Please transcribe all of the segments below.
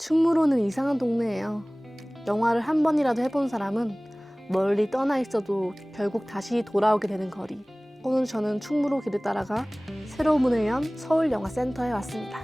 충무로는 이상한 동네예요. 영화를 한 번이라도 해본 사람은 멀리 떠나 있어도 결국 다시 돌아오게 되는 거리. 오늘 저는 충무로 길을 따라가 새로 문을 연 서울영화센터에 왔습니다.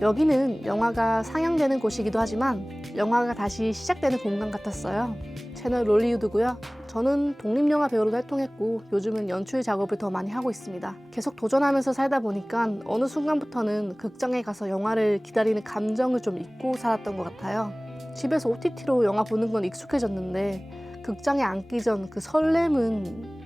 여기는 영화가 상영되는 곳이기도 하지만 영화가 다시 시작되는 공간 같았어요. 채널 롤리우드고요. 저는 독립영화 배우로도 활동했고 요즘은 연출 작업을 더 많이 하고 있습니다. 계속 도전하면서 살다 보니까 어느 순간부터는 극장에 가서 영화를 기다리는 감정을 좀 잊고 살았던 것 같아요. 집에서 OTT로 영화 보는 건 익숙해졌는데 극장에 앉기 전 그 설렘은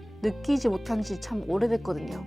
느끼지 못한 지 참 오래됐거든요.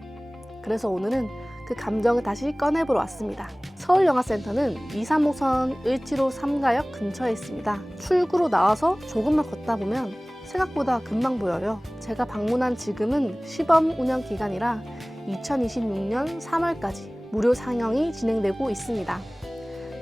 그래서 오늘은 그 감정을 다시 꺼내보러 왔습니다. 서울영화센터는 2, 3호선 을지로 3가역 근처에 있습니다. 출구로 나와서 조금만 걷다 보면 생각보다 금방 보여요. 제가 방문한 지금은 시범 운영 기간이라 2026년 3월까지 무료 상영이 진행되고 있습니다.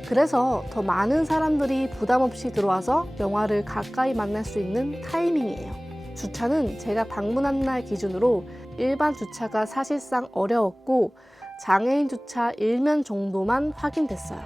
그래서 더 많은 사람들이 부담 없이 들어와서 영화를 가까이 만날 수 있는 타이밍이에요. 주차는 제가 방문한 날 기준으로 일반 주차가 사실상 어려웠고 장애인 주차 일면 정도만 확인됐어요.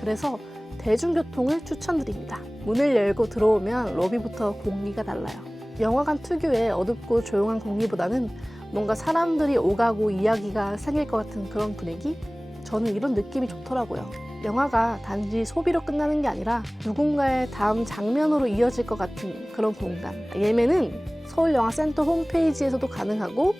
그래서 대중교통을 추천드립니다. 문을 열고 들어오면 로비부터 공기가 달라요. 영화관 특유의 어둡고 조용한 공기보다는 뭔가 사람들이 오가고 이야기가 생길 것 같은 그런 분위기? 저는 이런 느낌이 좋더라고요. 영화가 단지 소비로 끝나는 게 아니라 누군가의 다음 장면으로 이어질 것 같은 그런 공간. 예매는 서울영화센터 홈페이지에서도 가능하고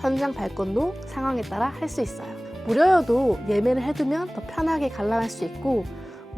현장 발권도 상황에 따라 할 수 있어요. 무료여도 예매를 해두면 더 편하게 관람할 수 있고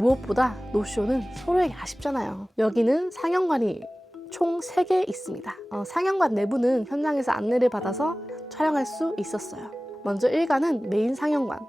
무엇보다 노쇼는 서로에게 아쉽잖아요. 여기는 상영관이 총 3개 있습니다. 어, 상영관 내부는 현장에서 안내를 받아서 촬영할 수 있었어요. 먼저 1관은 메인 상영관.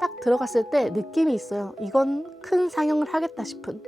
딱 들어갔을 때 느낌이 있어요. 이건 큰 상영을 하겠다 싶은.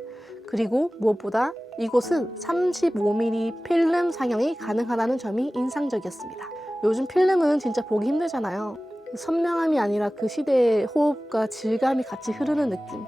그리고 무엇보다 이곳은 35mm 필름 상영이 가능하다는 점이 인상적이었습니다. 요즘 필름은 진짜 보기 힘들잖아요. 선명함이 아니라 그 시대의 호흡과 질감이 같이 흐르는 느낌.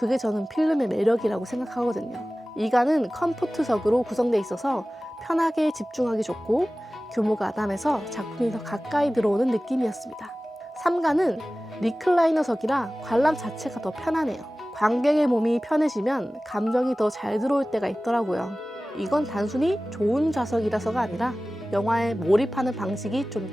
그게 저는 필름의 매력이라고 생각하거든요. 이관은 컴포트석으로 구성되어 있어서 편하게 집중하기 좋고 규모가 아담해서 작품이 더 가까이 들어오는 느낌이었습니다. 3관은 리클라이너석이라 관람 자체가 더 편하네요. 관객의 몸이 편해지면 감정이 더 잘 들어올 때가 있더라고요. 이건 단순히 좋은 좌석이라서가 아니라 영화에 몰입하는 방식이 좀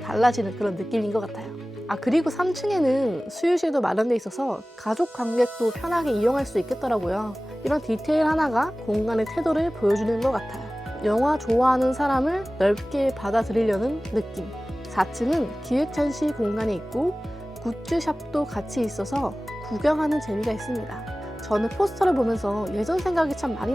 달라지는 그런 느낌인 것 같아요. 아 그리고 3층에는 수유실도 마련돼 있어서 가족 관객도 편하게 이용할 수 있겠더라고요. 이런 디테일 하나가 공간의 태도를 보여주는 것 같아요. 영화 좋아하는 사람을 넓게 받아들이려는 느낌. 4층은 기획전시 공간이 있고 굿즈샵도 같이 있어서 구경하는 재미가 있습니다. 저는 포스터를 보면서 예전 생각이 참 많이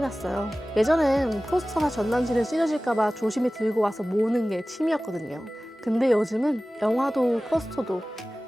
났어요. 예전엔 포스터나 전단지를 찢어질까봐 조심히 들고 와서 모으는 게 취미였거든요. 근데 요즘은 영화도 포스터도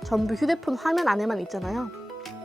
전부 휴대폰 화면 안에만 있잖아요.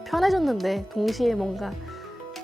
편해졌는데 동시에 뭔가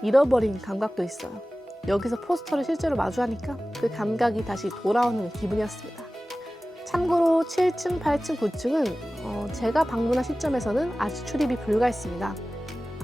잃어버린 감각도 있어요. 여기서 포스터를 실제로 마주하니까 그 감각이 다시 돌아오는 기분이었습니다. 참고로 7층, 8층, 9층은 어, 제가 방문한 시점에서는 아직 출입이 불가했습니다.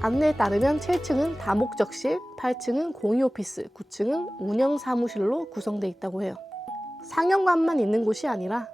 안내에 따르면 7층은 다목적실, 8층은 공유 오피스, 9층은 운영 사무실로 구성되어 있다고 해요. 상영관만 있는 곳이 아니라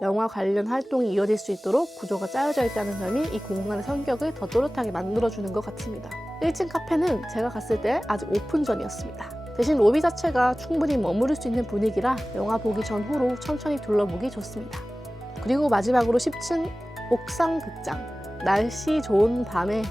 영화 관련 활동이 이어질 수 있도록 구조가 짜여져 있다는 점이 이 공간의 성격을 더 또렷하게 만들어주는 것 같습니다. 1층 카페는 제가 갔을 때 아직 오픈 전이었습니다. 대신 로비 자체가 충분히 머무를 수 있는 분위기라 영화 보기 전후로 천천히 둘러보기 좋습니다. 그리고 마지막으로 10층 옥상 극장. 날씨 좋은 밤에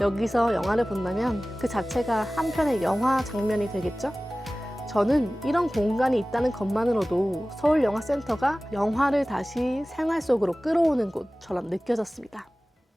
여기서 영화를 본다면 그 자체가 한편의 영화 장면이 되겠죠? 저는 이런 공간이 있다는 것만으로도 서울영화센터가 영화를 다시 생활 속으로 끌어오는 곳처럼 느껴졌습니다.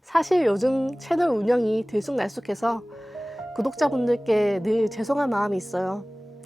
사실 요즘 채널 운영이 들쑥날쑥해서 구독자분들께 늘 죄송한 마음이 있어요.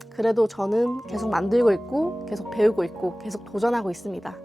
그래도 저는 계속 만들고 있고, 계속 배우고 있고, 계속 도전하고 있습니다.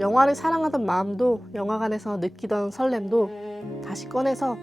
영화를 사랑하던 마음도, 영화관에서 느끼던 설렘도 다시 꺼내서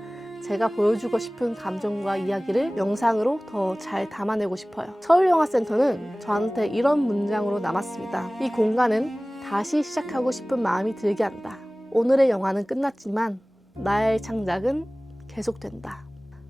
제가 보여주고 싶은 감정과 이야기를 영상으로 더 잘 담아내고 싶어요. 서울영화센터는 저한테 이런 문장으로 남았습니다. 이 공간은 다시 시작하고 싶은 마음이 들게 한다. 오늘의 영화는 끝났지만 나의 창작은 계속된다.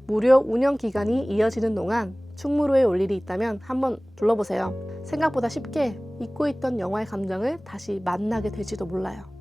무료 운영 기간이 이어지는 동안 충무로에 올 일이 있다면 한번 둘러보세요. 생각보다 쉽게 잊고 있던 영화의 감정을 다시 만나게 될지도 몰라요.